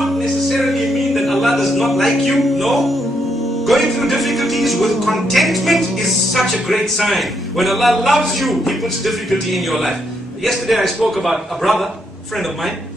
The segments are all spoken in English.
not necessarily mean that Allah does not like you? No. Going through difficulties with contentment is such a great sign. When Allah loves you, He puts difficulty in your life. Yesterday I spoke about a brother, friend of mine.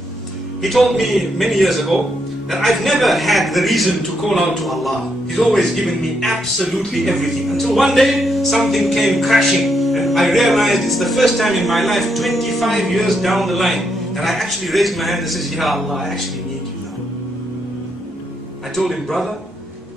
He told me many years ago that I've never had the reason to call out to Allah. He's always given me absolutely everything. Until one day, something came crashing. And I realized it's the first time in my life, 25 years down the line, that I actually raised my hand and says, Ya Allah, I actually need you now. I told him, brother,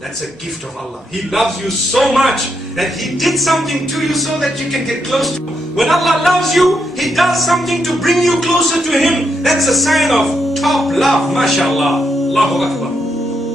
that's a gift of Allah. He loves you so much that He did something to you so that you can get close to Him. When Allah loves you, He does something to bring you closer to Him. That's a sign of top love, mashallah. Allahu Akbar.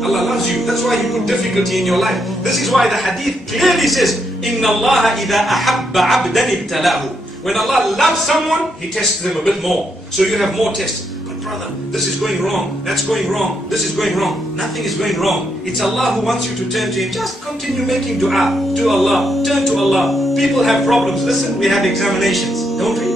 Allah loves you. That's why He put difficulty in your life. This is why the hadith clearly says, إِنَّ اللَّهَ إِذَا أَحَبَّ عَبْدًا ابْتَلَاهُ when Allah loves someone, He tests them a bit more. So you have more tests. But brother, this is going wrong. That's going wrong. This is going wrong. Nothing is going wrong. It's Allah who wants you to turn to Him. Just continue making dua to Allah. Turn to Allah. People have problems. Listen, we have examinations, don't we?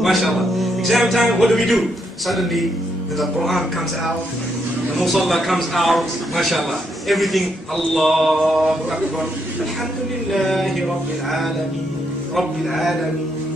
MashaAllah. Exam time, what do we do? Suddenly, the Quran comes out. The Musalla comes out, mashallah. Everything, Allahu Akbar. Alhamdulillahi Rabbil Alameen. Rabbil Alameen.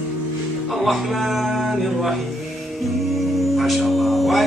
Ar-Rahman Ar-Rahim. Mashallah. Why?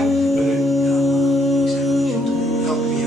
Help me.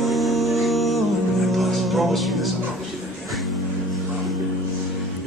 I promise you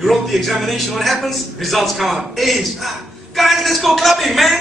wrote the examination, what happens? Results come out. A's. Ah, guys, let's go clubbing, man.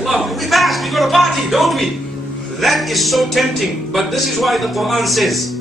Well, we passed, we got a party, don't we? That is so tempting. But this is why the Quran says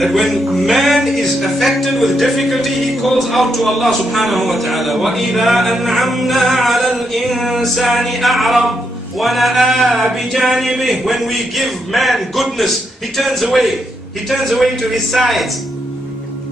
that when man is affected with difficulty, he calls out to Allah subhanahu wa ta'ala. وَإِذَا أَنْعَمْنَا عَلَى الْإِنسَانِ أَعْرَضْ وَنَآ بِجَانِبِهِ When we give man goodness, he turns away. He turns away to his sides.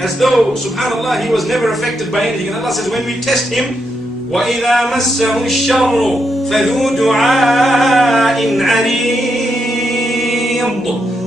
As though, subhanallah, he was never affected by anything. And Allah says, when we test him, وَإِذَا مَسَّهُ الشَّرُّ فَذُو دُعَاءٍ عَرِيضٍ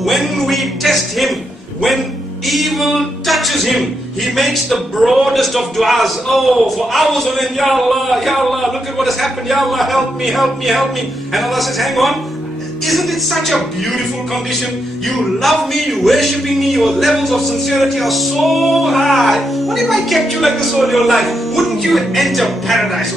When we test him, when evil touches him, he makes the broadest of du'as. Oh, for hours on end, Ya Allah, Ya Allah, look at what has happened, Ya Allah, help me, help me, help me. And Allah says, hang on, isn't it such a beautiful condition? You love me, you worshipping me, your levels of sincerity are so high. What if I kept you like this all your life? Wouldn't you enter paradise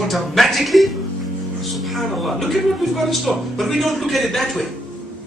automatically? Subhanallah. Look at what we've got in store. But we don't look at it that way.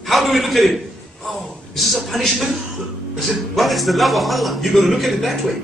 How do we look at it? Oh, is this a punishment? Is it, well, it's the love of Allah. You've got to look at it that way.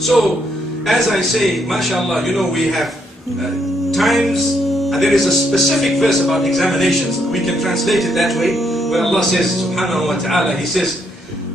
So, as I say, mashallah, you know, we have uh, times, and there is a specific verse about examinations. We can translate it that way, where Allah says, subhanahu wa ta'ala, He says,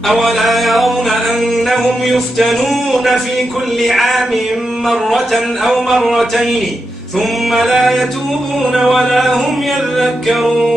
أولا يرون أنهم يفتنون في كل عام مرة أو مرتين ثم لا يتوبون ولا هم يذكرون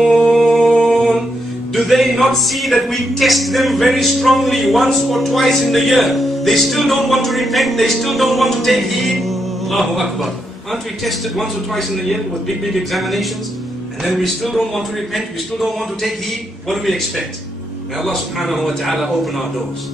Do they not see that we test them very strongly once or twice in the year? They still don't want to repent, they still don't want to take heed. Allahu Akbar. Aren't we tested once or twice in the year with big, big examinations? And then we still don't want to repent, we still don't want to take heed? What do we expect? May Allah subhanahu wa ta'ala open our doors.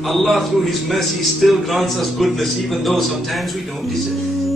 Allah through His mercy still grants us goodness even though sometimes we don't deserve it.